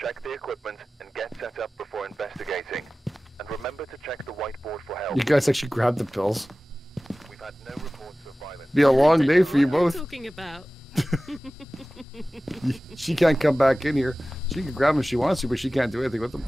Check the equipment and get set up before investigating. And remember to check the whiteboard for help. You guys actually grabbed the pills. We've had no reports of violence. Be a long day for you What are both. talking about? She can't come back in here. She can grab them if she wants to, but she can't do anything with them.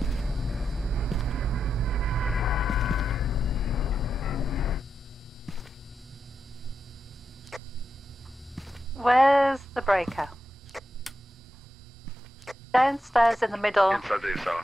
Downstairs in the middle, Inside the cell.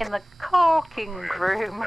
in the corking room. Uh,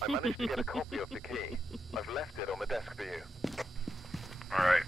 I managed to get a copy of the key. I've left it on the desk for you. alright.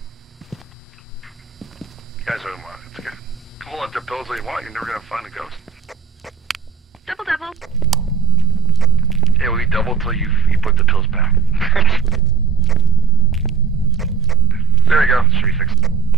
You guys are, it's okay. Pull out the pills all you want, you're never gonna find a ghost. Double double. It will be double till you you put the pills back. there we go. Should be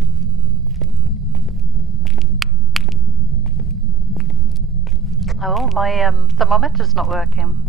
Oh, my um, thermometer's not working.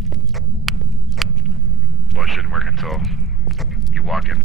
Well, it shouldn't work until you walk in.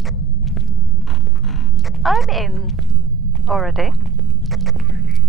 I'm in already.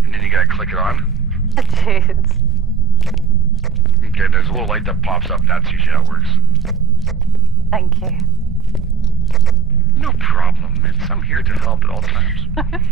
And then you gotta click it on. I. Okay, there's a little light that pops up. That's usually how it works. Thank you. No problem, Mitts. I'm here to help at all times.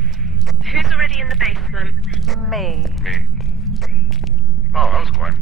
Who's already in the basement? Me. Me. Oh, I was going.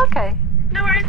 Okay. No worries.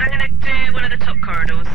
I'm gonna do one of the top corridors.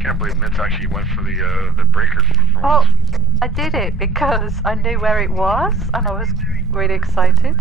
Can't believe Mitts actually went for the uh, the breaker for Well, once. I did it because I knew where it was and I was really excited.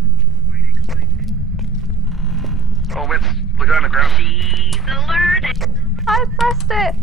Oh, Mitts, look on the ground. She's alerted. I pressed it.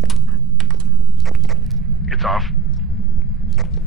It's off.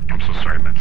I'm so sorry, Mitts.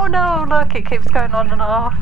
Oh no, look, it keeps going on and off.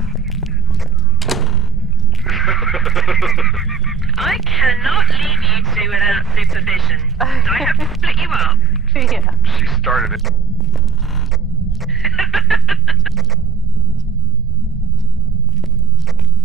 I cannot leave you two without supervision. Do I have to split you up? yeah. she started it.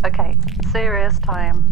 Okay, serious time.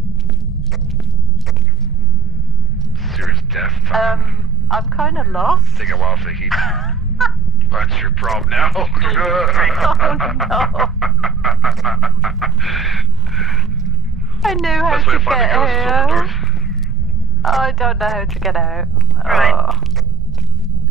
Serious death. time. Um, I'm kind of lost. Take a while for the heat. That's your problem now. Oh, I knew how Best way to to get the ghost is open here. doors. Oh, I don't know how to get out. Right. Oh.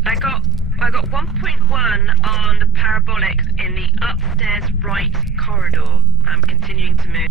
I got I got 1.1 on the parabolic in the upstairs right corridor. I'm continuing to move.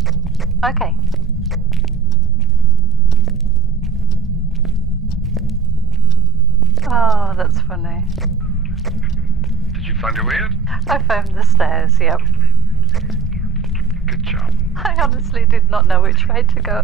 Okay. Oh, that's funny. Did you find your way? I found the stairs, yep. Good job. I honestly did not know which way to go.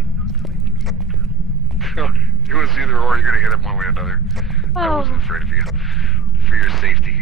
it was either or. You're gonna hit it one way or another. I Oh. wasn't afraid of you. For your safety.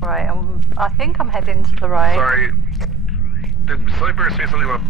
Right, um, I think I'm heading to the right. Sorry. Did Sniper say something about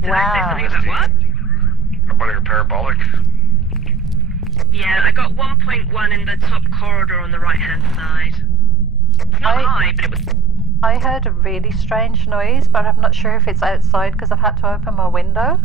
Did I say something about what? about your parabolic? Yeah, I got 1.1 in the top corridor on the right hand side. It's not I- high, but it was. I heard a really strange noise, but I'm not sure if it's outside because I've had to open my window.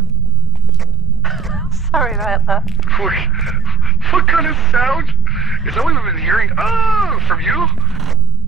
Sorry about that. What, what kind of sound? Is that what we've been hearing? Oh, from you?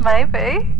Maybe.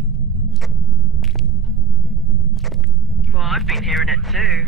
Well, I've been hearing it too.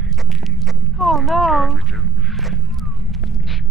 Oh no.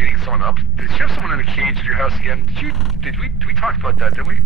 Me too. Beating someone up. Did you have someone in a cage at your house again? Did you? Did we? We talked about that, didn't we?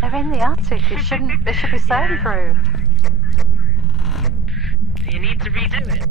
They're in the attic. It shouldn't. It should be Yeah. soundproof. You need to redo it.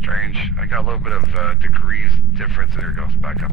Strange. I got a little bit of uh, degrees difference. There it goes. Back up.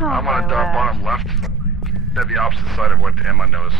Oh, I'm on the uh, bottom left. That'd be opposite side of what Emma knows.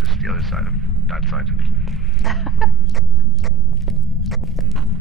It's Just the other side of that side.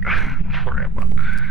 Emma.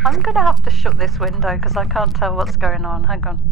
I'm gonna have to shut this window because I can't tell what's going on. Hang on.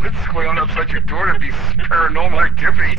What's going on outside your door to be paranormal activity?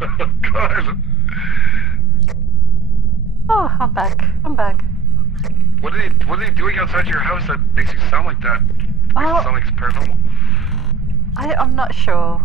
God. Oh, I'm back. I'm back. What are they what are they doing outside your house that makes you sound like that? Makes it Oh. sound like it's paranormal. I, I'm not sure.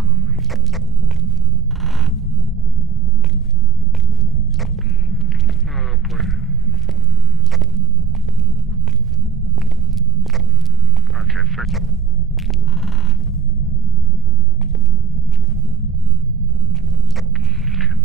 Okay, fair.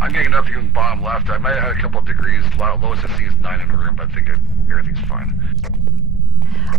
I'm getting nothing in the bottom left. I might have had a couple of degrees. Low- Lowest I see is nine in the room, but I think it, everything's fine.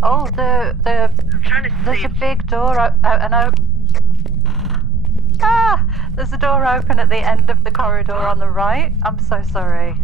Oh, the the I'm trying to there's see. a big door out, out and out. Ah, there's a door open at the end of the corridor on the right. I'm so sorry.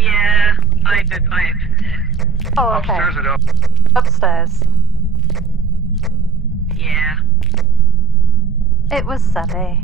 Yeah, I, op- I opened it. Oh, okay. Upstairs or down? Upstairs. Yeah. It was Sally.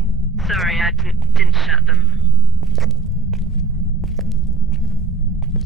Sorry, I didn't, didn't shut them.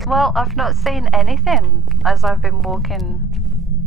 Well, I've not seen anything as I've been walking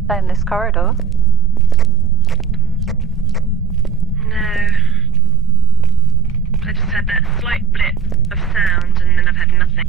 down this corridor. No. I just had that slight blip of sound and then I've had nothing.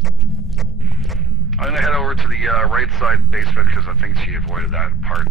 I'm gonna head over to the uh, right side basement because I think she avoided that part.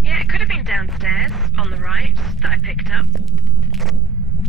Yeah, it could have been downstairs on the right that I picked up.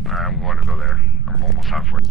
I'm going to go there. I'm almost halfway.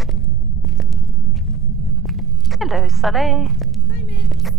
Hello, Sally. Hi, Mitch.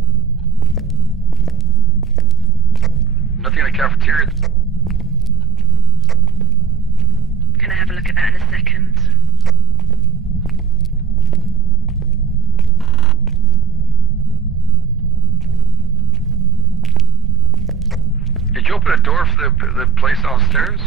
Nothing in the cafeteria. Gonna have a look at that in a second. Did you open a door for the, the place downstairs?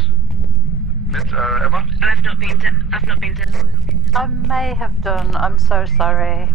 Miss, uh, Emma? I've not been. Da- I've not been down. I may have done. I'm so sorry.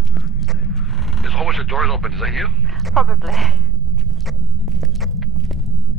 There's a whole bunch of doors open. Is that you? Probably.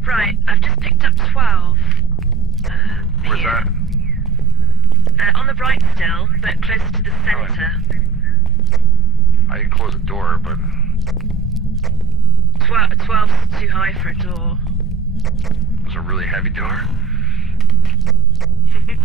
Right, I've just picked up twelve. Uh, Where's that? Uh, on the right still, but closer to the centre. I didn't close the door, but Twelve. Twelve's too high for a door. it was a really heavy door.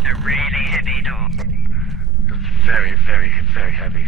a really heavy door. Very, very, very heavy.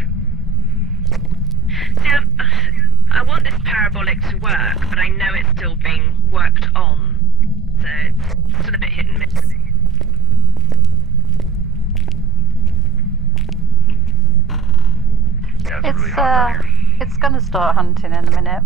See, I'm, I want this parabolic to work, but I know it's still being worked on. So it's still a bit hit and miss. Yeah, it's, It's really hot uh, it's gonna start hunting in a minute.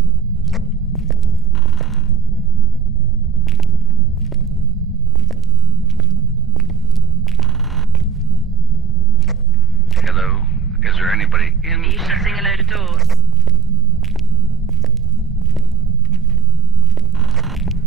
Hello? Is there anybody in Are you there? shutting a load of doors?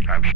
I'm sh-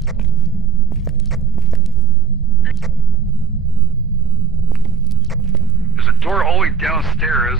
There's a door all the way downstairs,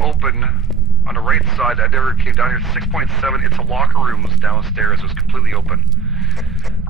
open on the right side. I never came down here. 6.7. It's a locker room was downstairs. It was completely open.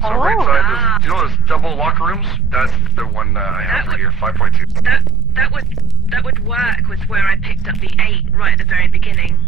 So right Oh, side, ah. there's, you know those double locker rooms? That's the one uh, I have right would- here, 5.2. That that would that would work with where I picked up the eight right at the very beginning.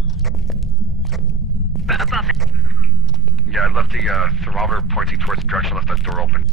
But above it. Yeah, I left the uh, thermometer pointing towards the direction, left that door open.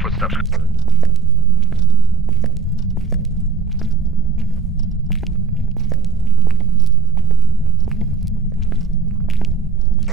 Footsteps.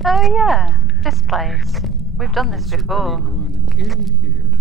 Oh yeah, this place. We've done this Is there before. anyone in here?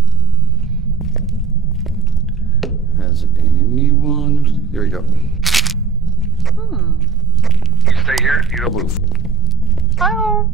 Has anyone? There you go. Hmm. You stay here. You don't move. Oh.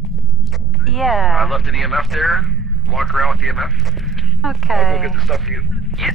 Yeah. I left an EMF there. Walk around with the EMF. Okay. I'll go get the stuff for you. Yep.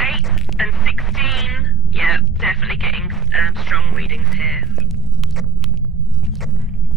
Eight and sixteen. Yeah, definitely getting um, strong readings here.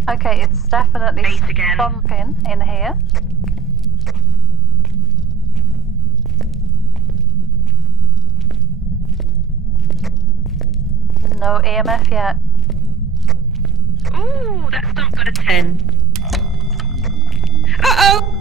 Okay, it's definitely Base again. bumping in here. No EMF yet. Ooh, that stump got a ten. Uh oh.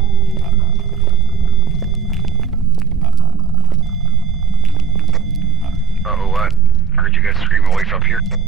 Uh-oh, what? I heard you guys screaming away from here. It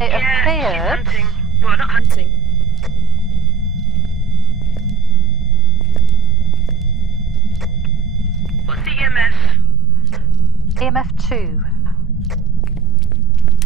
Yeah, she's appears. hunting. Well, not hunting. EMF? EMF 2.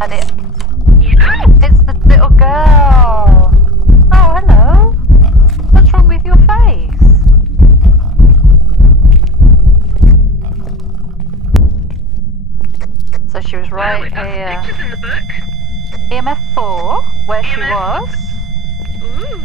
And it Yeah. Oh! it's the little girl. Oh, hello. What's wrong with your face? So she was right we've got some here. pictures in the book. EMF 4, where she was. Ooh.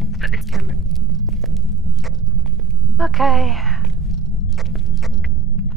Let's put this camera. Okay.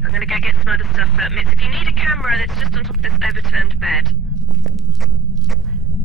I'm gonna go get some other stuff. Uh, Mitts, if you need a camera that's just on top of this overturned bed.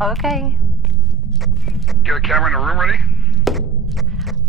Okay. Get a camera in the room ready?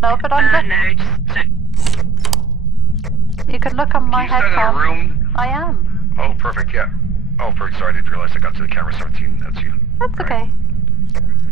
No, but I'm Uh, no, just check. you can look on my head. you stand in a room? I am. Oh, perfect, yeah. Oh, perfect. Sorry, I didn't realize I got to the camera 17. That's you. That's Right. okay. Hmm.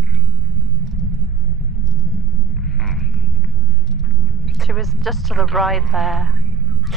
She was just to the right there.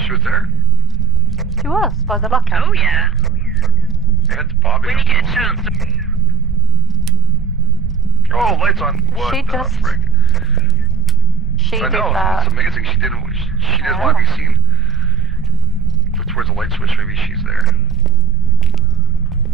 She was there? She was, by the locker. Oh yeah. Yeah, it's Bobby. When you get a chance. Oh, lights on. What She the just frick? She I did know, that. it's amazing. She didn't. She didn't want to be seen. Look towards the light switch. Maybe she's there.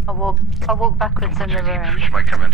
I walk, I walk backwards in the room. She might come in.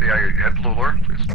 Yeah, your head a little lower, please.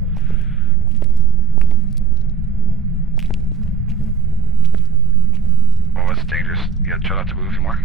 Oh, that's dangerous. Yeah, try not to move anymore.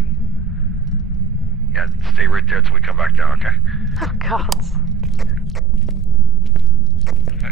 Yeah, stay right there until we come back down, okay? Oh God.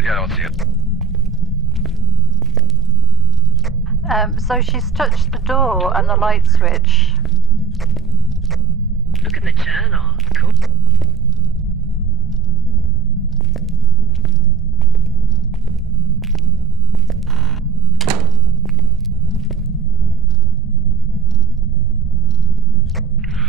Yeah, I don't see it. Um, so she's touched the door and the light switch. Look in the journal. Cool.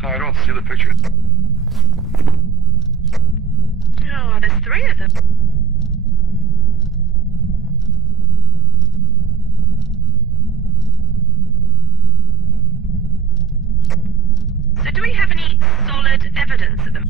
I don't see the picture. Oh, there's three of them. So do we have any solid evidence of them?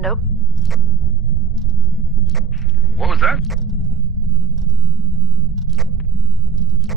Nope. What was that?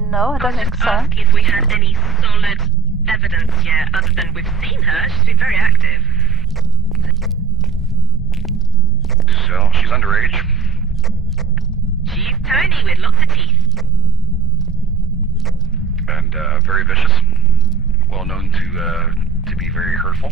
No, I I don't was think just so. asking if we had any solid evidence yet, other than we've seen her. She's been very active. So, she's underage. She's tiny with lots of teeth. And uh, very vicious. Well known to uh, to be very hurtful.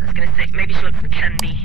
I was gonna say maybe she wants some candy.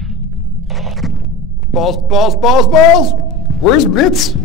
Balls, balls, balls, balls! Where's Mitts?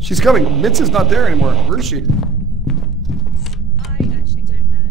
She's coming. Mitts is not there anymore. Where is she? I actually don't know.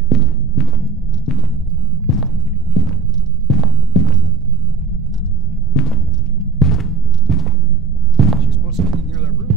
She's supposed to be near that room.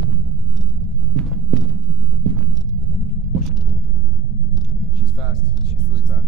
Oh, she- She's fast. She's really fast.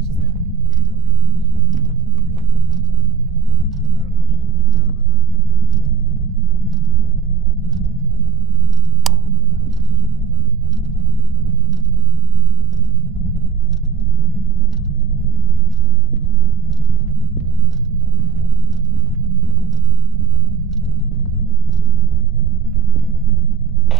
She's not dead already. I don't know. She's supposed to be near that room. I have no idea.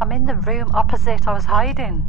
I'm in the room opposite. I was hiding.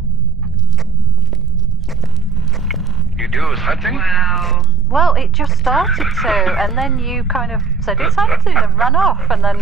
You do it was hunting? Wow. Well, it just started to, and then you kind of said it's hunting and ran off, and then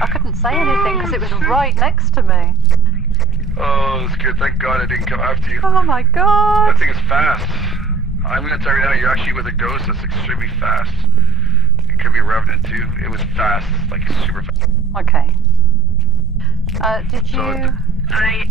I couldn't say anything because it was right next to me. Oh, that's good. Thank God I didn't come after you. Oh my God. That thing is fast. I'm gonna tell you now, you're actually with a ghost that's extremely fast. It could be a revenant too. It was fast, like super fast. Okay. Uh, did you? So I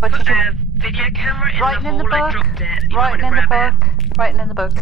What put a video camera in Writing the in the hall. Book. dropped it. You Writing in the grab book. Writing in the book.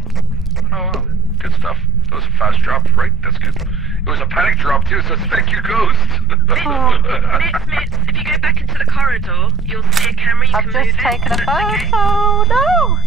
Oh, wow. good stuff. That was a fast drop, right? That's good. It was a panic drop too, so thank you, ghost. Oh. Mitts, Mitts, if you go back into the corridor, you'll see a camera. You I've can just move taken it. a That's okay. photo. No!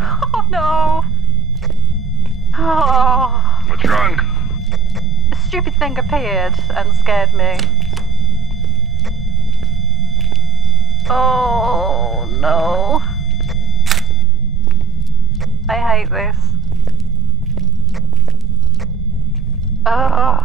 oh no! Oh, What's wrong? Stupid thing appeared and scared me. Oh no! I hate this. Oh.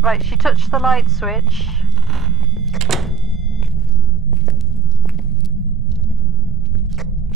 Right, she touched the light switch.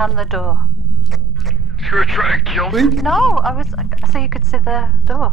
And the door. You were trying to kill me? No, I was so you could see the door.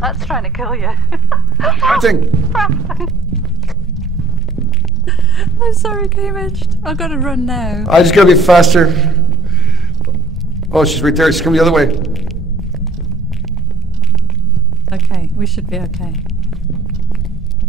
That's trying to kill you. Hunting. I'm sorry, Cambridge. I've got to run now. I just gotta be faster. Oh, she's right there. She's coming the other way. Okay, we should be okay.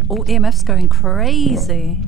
Oh, EMF's going crazy.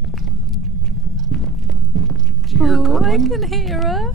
Did you hear her Oh, I can hear her.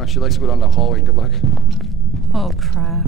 Oh, she likes to go down the hallway. Good luck. Oh, crap.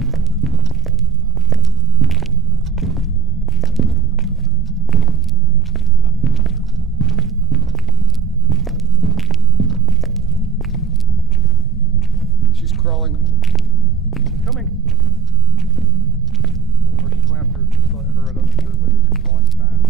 She's crawling. Coming. Or she's going after her, I'm not sure, but it's crawling fast.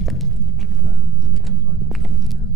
It's pretty fast. It's hard to hear.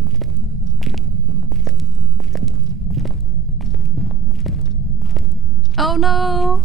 Oh no!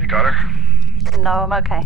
You got her? no, I'm okay.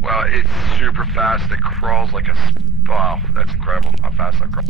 well, it's super fast. It crawls like a. s- Wow, that's incredible how fast that crawls.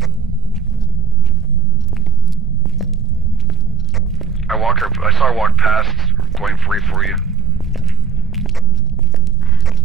I walk her. I saw her walk past, going free for you.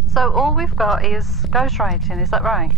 So all we've got is ghostwriting, is that right?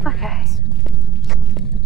Correct. Okay.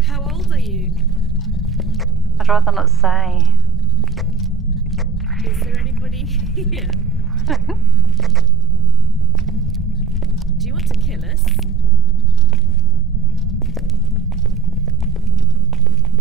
How old are you? I'd rather not say. Is there anybody here? Do you want to kill us?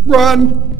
Run!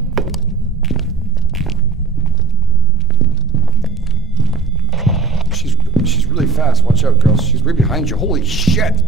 She's she's really fast. Watch out, girls. She's right behind you. Holy shit!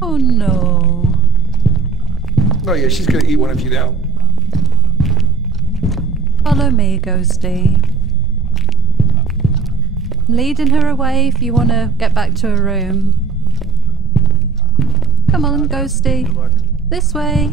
Oh no. Oh yeah, she's gonna eat one of you now. Follow me, Ghosty. I'm leading her away if you want to get back to her room. Come on, Ghosty. This way.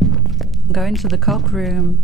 I'm going to the cock room.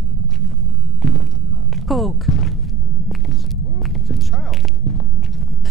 Well, it's a child.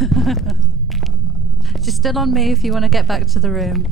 She's still on me if you want to get back to the room.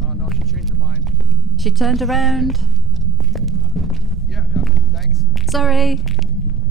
Oh no, she changed her mind. She turned around. Yeah, thanks. Sorry.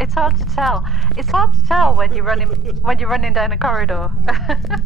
It's hard to tell. It's hard to tell when you're running when you're running down a corridor.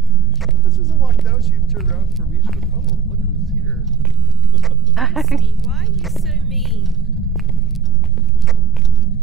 This was a walk down. She turned around for me. She goes, "Oh, look who's here." Ghosty, why are you so mean?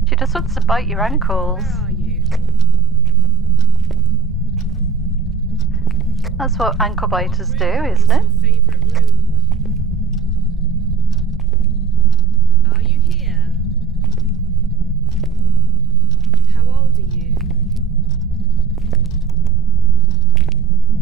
she just wants to bite your ankles. Where are you? That's what ankle biters What do, isn't it? Your favorite room. Are you here? How old are you?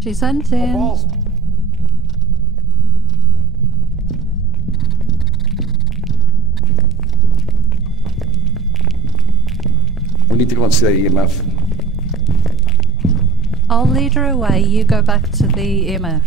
She's hunting. We need to go and see that E EMF. I'll lead her away. You go back to the EMF.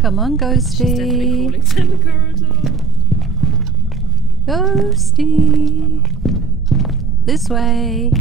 Come on, She's definitely Ghosty. calling down the corridor. Ghosty. This way.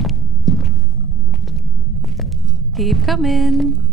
Keep coming.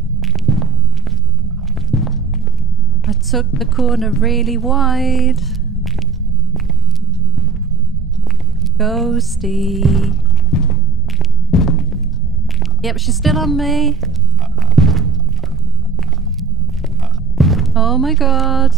I took the corner really wide. Ghosty. Yep, she's still on me. Oh my god.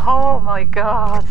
Oh my god.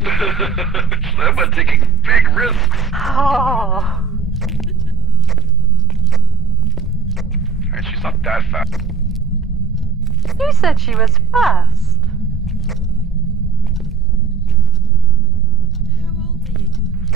I'm taking big risks. Oh. And she's not that fast. You said she was fast. How old are you?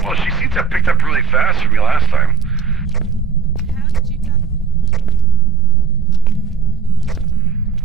Well, she seems to have picked up really fast from me last time. How did you die?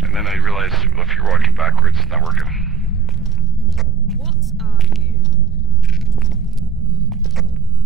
And then I realized well, if you're walking backwards, it's not working. What are you? Ah!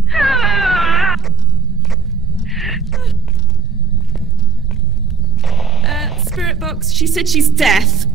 Uh, spirit box. She said she's deaf.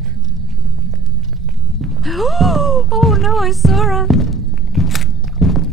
oh no, I saw her.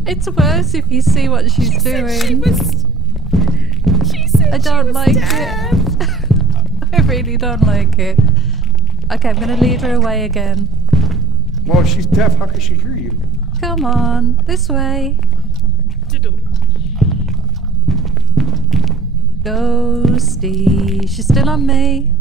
It's worse if you see what she's She doing. said she was. She said I don't was like deaf. it. I really don't like it. Okay, I'm gonna lead her away again. Well, if she's deaf. How can she hear you? Come on, this way. Dudum. Ghosty. She's still on me.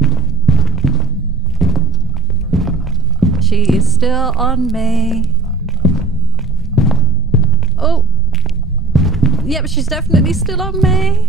She is still on me. Oh. Yep, she's definitely still on me.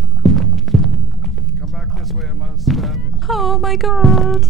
Come back this way. I must. Uh, Oh my god.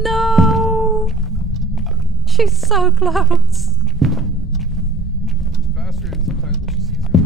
No. She's so close. she's faster and sometimes when she sees you.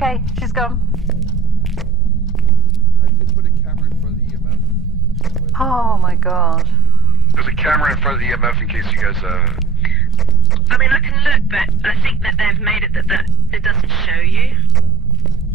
Okay, she's gone. I did put a camera in front of the EMF. Oh my god. There's a camera in front of the EMF in case you guys, uh... I mean, I can look, but I think that they've made it that, that it doesn't show you.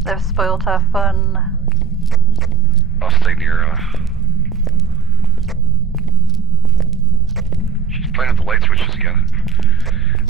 They've spoiled her fun. I'll stay near, uh... She's playing with the light switches again.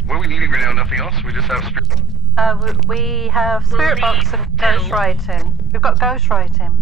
What are we needing right now? Nothing else? We just have spirit... Uh, we, we have spirit box and ghost writing. We've got ghost writing.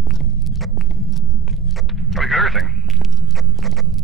We got everything.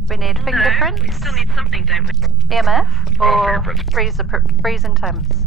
We need No, we still need something, don't we? EMF, Oh, or fingerprints. freezer, pr- freezing temps.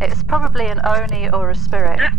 It's probably an Oni or a spirit. Uh,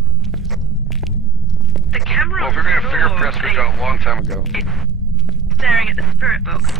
The camera Well, on if you're gonna floor fingerprints, we is got a long time ago. staring at the spirit box.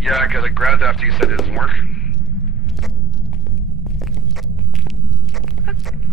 Yeah, because I grabbed after you said it doesn't work.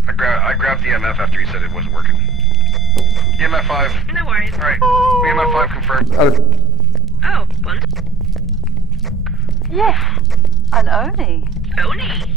I, gra- I grabbed the MF after you said it wasn't working. EMF 5. No worries. Alright. EMF 5 confirmed. Out of, Oh, one. An Oni. Oni.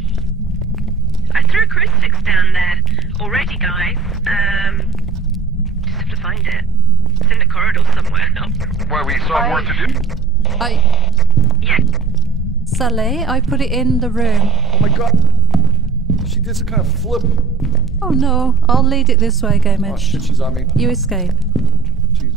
I threw a crucifix down there already, guys. Um, just have to find it. It's in the corridor somewhere. Why, we still have more to do? I yeah. Sally, I put it in the room. oh my god. She did some kind of flip. Oh no, I'll lead it this way, Game Oh shit, she's on me. You escape. Jeez.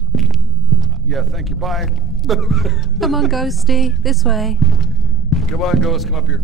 Yeah, thank you. Bye. Come on, Ghosty, this way. Come on, Ghost. Come up here.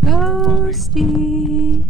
Ghosty.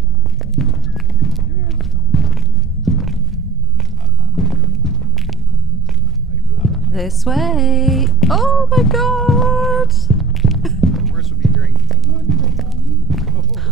This way. Oh my god.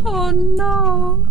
Oh no.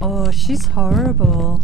Oh, she's horrible.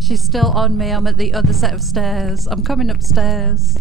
She's still on me. I'm at the other set of stairs. I'm coming upstairs.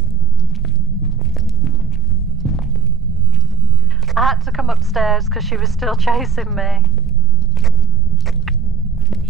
I had to come upstairs because she was still chasing me.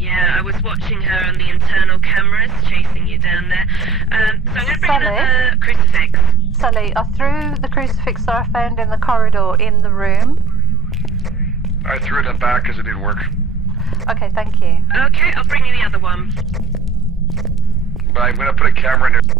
Yeah, I was watching her on the internal cameras, chasing you down there. Um, so I'm going to bring Sally? another crucifix. Sally, I threw the crucifix that I found in the corridor in the room. I threw it in the back because it didn't work. Okay, thank you. Okay, I'll bring you the other one. But I'm gonna put a camera in there.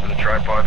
There's a tripod.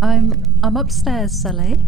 I'm I'm upstairs, Sally.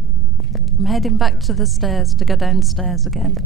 I'm heading back to the stairs to go downstairs again.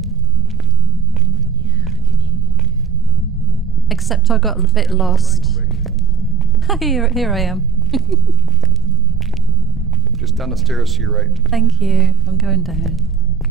Except I got a bit lost. here, here I am. Just down the stairs to your right. Thank you. I'm going down.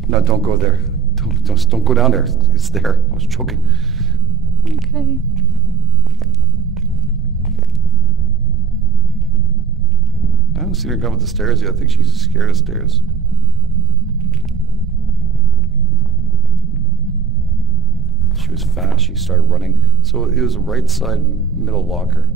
No, don't go there. Don't, don't, don't go down there. It's there. I was joking. Okay. Haven't seen her come up the stairs yet. I think she's scared of stairs. She was fast. She started running. So it was a right side middle locker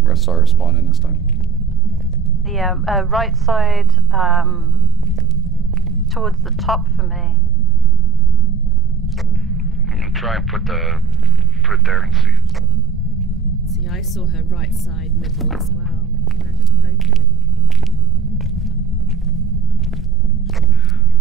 where I saw her spawn in this time. The um, uh, right side um, towards the top for me. I'm gonna try and put the put it there and see. See, I saw her right side middle as well. when I took the photo.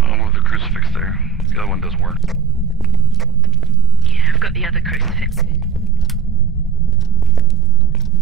I'll move the crucifix there. The other one doesn't work. Yeah, I've got the other crucifix here.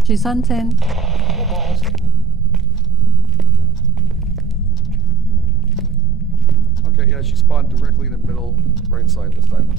She's hunting. Okay, yeah, she spawned directly in the middle, right side this time.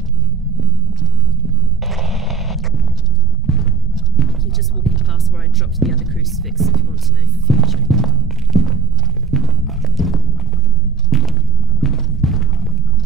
You're just walking past where I dropped the other crucifix if you want to know for future.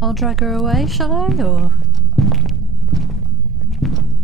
I'll drag her away, shall I? Or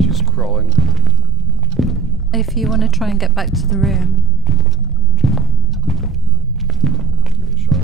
She's crawling. if you want to try and get back to the room. Give it a shot.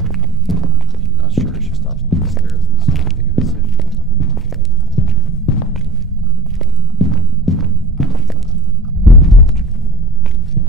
She's not sure. She stops on the stairs and is making a decision.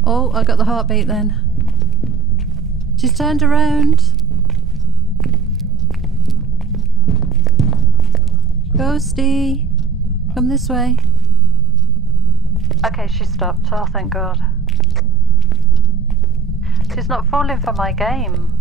Oh, I got the heartbeat then. She's turned around. Ghosty, come this way. Okay, she stopped. Oh, thank God. She's not falling for my game.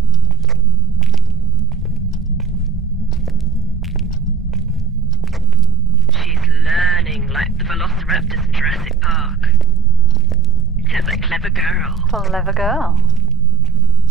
She's learning like the velociraptors in Jurassic Park. Sounds like a clever girl. Clever girl.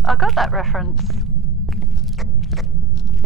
I got that reference.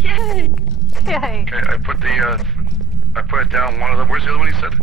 Yay! Yay. Okay, I put the uh, I put it down. One of the. Where's the other one? You said?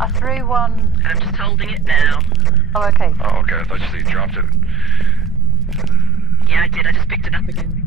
I threw one. I'm just holding it now. Oh, okay. Oh, okay. I thought you said you dropped it. Yeah, I did. I just picked it up again.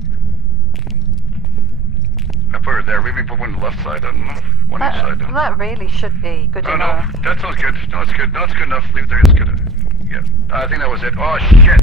I put it there. Maybe put one on the left side. I don't know. One That, side. that really should be good Oh no, enough. that sounds good. No, it's good. No, it's good enough. Leave it there. It's good. Yeah, I think that was it. Oh shit!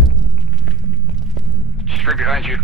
She's right behind you.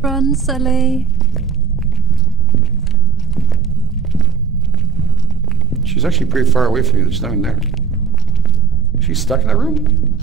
Run, silly. She's actually pretty far away from you. There's nothing there. She's stuck in that room?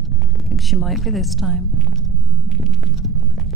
I think she might be this time.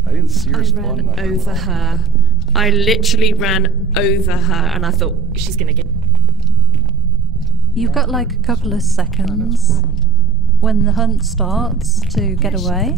I didn't see her I spawn ran that room over her. I literally ran over her and I thought she's gonna get. You've got like a couple of seconds when the hunt starts to get away.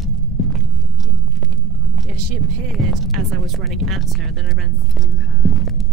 Yeah, she appeared as I was running at her, then I ran through her.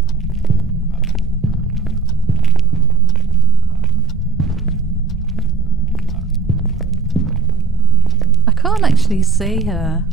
Can't actually see her.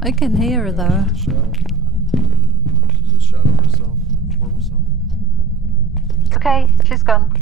I can hear her though. Shadow. She's a shadow herself. Form herself. Okay, she's gone.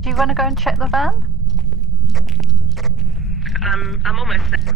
Do you want to go and check the van? Um, I'm almost there.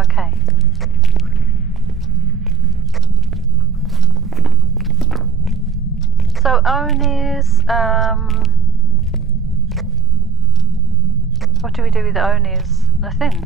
Okay. So Onis, um, what do we do with the Onis? Nothing.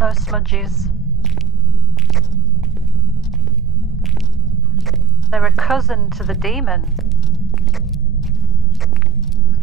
No smudges. They're a cousin to the demon.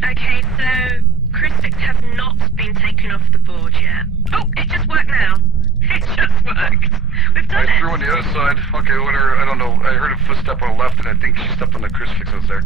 Okay, so crucifix has not been taken off the board yet. Oh, it just worked now. It just worked. We've done I threw on the other side. Okay, whatever. I don't know. I heard a footstep on the left, and I think she stepped on the crucifix that was there.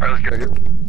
All right, let's get it.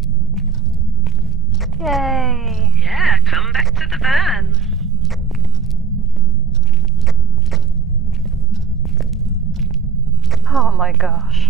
Yay! Yeah, come back to the van. Oh my gosh.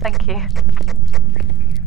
Thank you.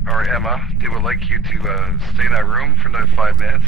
Right, Emma. They would like you to uh, stay in that room for another five minutes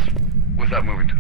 without moving.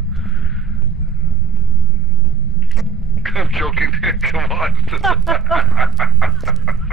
I'm joking. Come on.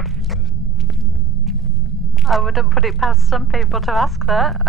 I wouldn't put it past some people to ask that.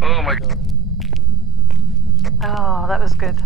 oh my god. oh, that was good.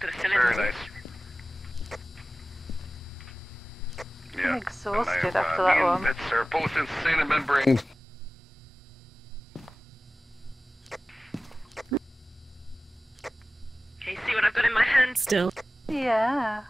Got a fill Very in. Nice. Yeah. exhausted and have, after uh, that me and one. Bits are both insane and membrane. still. Yeah.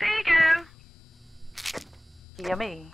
There you go. Yummy.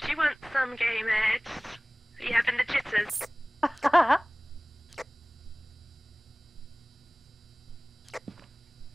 Do you want some game edged? Are you having the jitters?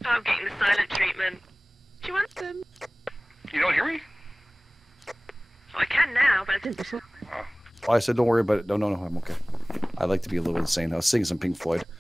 Oh, I'm getting the silent treatment. Do you want some? You don't hear me? Oh, I can now, but I didn't before. Oh, I said, don't worry about it. No, no, no, I'm okay. I like to be a little insane. I was singing some Pink Floyd.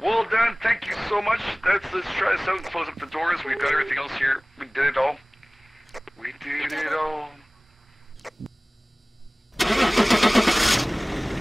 Well done. Thank you so much. Let's let's try this out and close up the doors. We've got everything else here. We did it all. We did it all.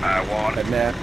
I want That man.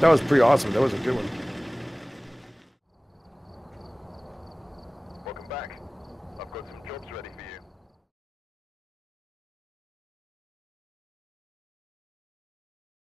That was pretty awesome. That was a good one.